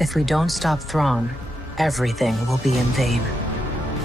If we don't stop Thrawn, everything will be in vain.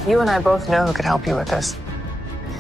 You and I both know who could help you with this.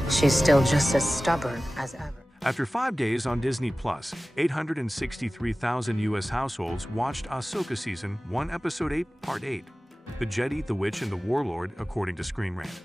She's still just as stubborn as ever. After five days on Disney Plus, 863,000 U.S. households watched Ahsoka Season 1, Episode 8, Part 8, The Jedi, the Witch, and the Warlord, according to Screen Rant.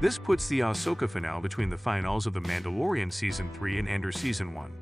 This puts the Ahsoka finale between the finals of The Mandalorian Season 3 and Andor Season 1,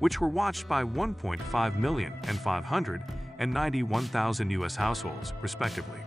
which were watched by 1.5 million and 591,000 U.S. households, respectively.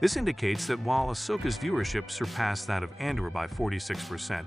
This indicates that while Ahsoka's viewership surpassed that of Andor by 46%,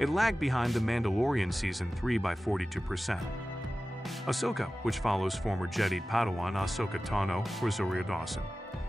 it lagged behind The Mandalorian Season 3 by 42%. Ahsoka, which follows former Jedi Padawan Ahsoka Tano for Rosario Dawson,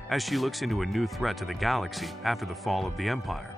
as she looks into a new threat to the galaxy after the fall of the Empire,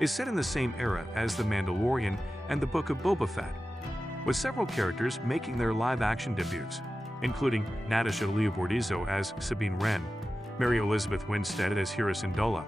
is set in the same era as The Mandalorian and the Book of Boba Fett, with several characters making their live-action debuts, including Natasha Liu as Sabine Wren, Mary Elizabeth Winstead as Hera Syndulla,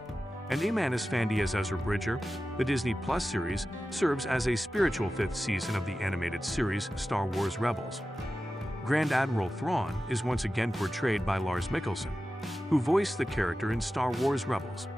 and Eman Esfandi as Ezra Bridger, the Disney Plus series serves as a spiritual fifth season of the animated series Star Wars Rebels. Grand Admiral Thrawn is once again portrayed by Lars Mikkelsen, who voiced the character in Star Wars Rebels.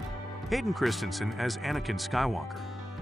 Hayden Christensen as Anakin Skywalker,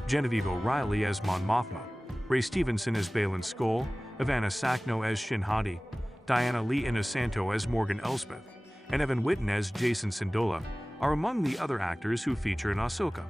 Genevieve O'Reilly as Mon Mothma, Ray Stevenson as Baylan Skoll, Ivanna Sakhno as Shin Hati, Diana Lee Inosanto as Morgan Elspeth, and Evan Whitten as Jacen Syndulla are among the other actors who feature in Ahsoka.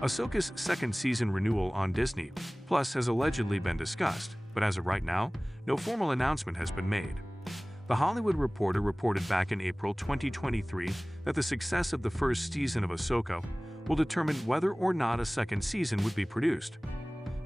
Ahsoka's second season renewal on Disney Plus has allegedly been discussed, but as of right now, no formal announcement has been made. The Hollywood Reporter reported back in April 2023 that the success of the first season of Ahsoka will determine whether or not a second season would be produced.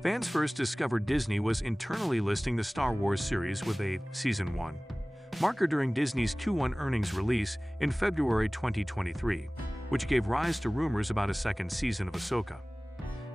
Fans first discovered Disney was internally listing the Star Wars series with a Season 1 marker during Disney's Q1 earnings release in February 2023, which gave rise to rumors about a second season of Ahsoka.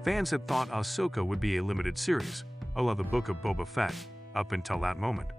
Fans had thought Ahsoka would be a limited series, a la the Book of Boba Fett, up until that moment.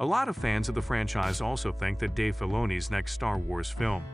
A lot of fans of the franchise also think that Dave Filoni's next Star Wars film,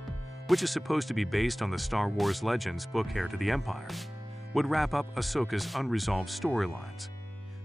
which is supposed to be based on the Star Wars Legends book Heir to the Empire, would wrap up Ahsoka's unresolved storylines.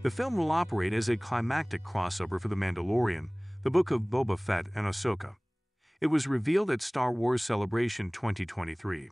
The film will operate as a climactic crossover for The Mandalorian, the Book of Boba Fett and Ahsoka. It was revealed at Star Wars Celebration 2023.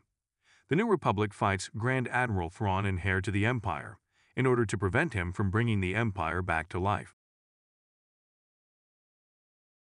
The New Republic fights Grand Admiral Thrawn and Heir to the Empire in order to prevent him from bringing the Empire back to life.